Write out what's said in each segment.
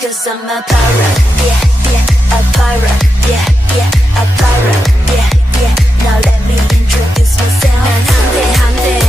Cause I'm a pirate, yeah, yeah, a pirate, yeah, yeah, a pirate, yeah, yeah. Now let me introduce myself. 난 한대 한대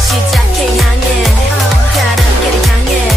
시작해 향해 사람끼리 향해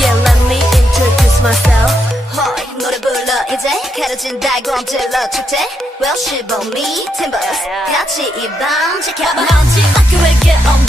Yeah, let me introduce myself. 허이 노래 불러 이제 가려진 달곰 질러 축제. Well, she me timbers 같이 이밤 지켜봐. 먼지 학교에게 온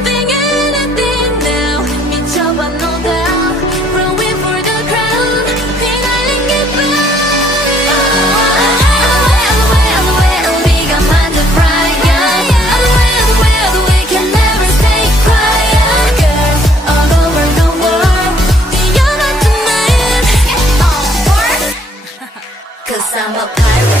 I'm a pirate.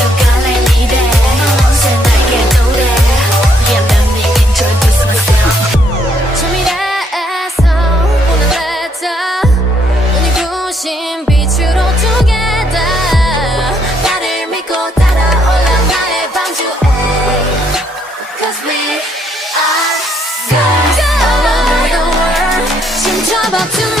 about to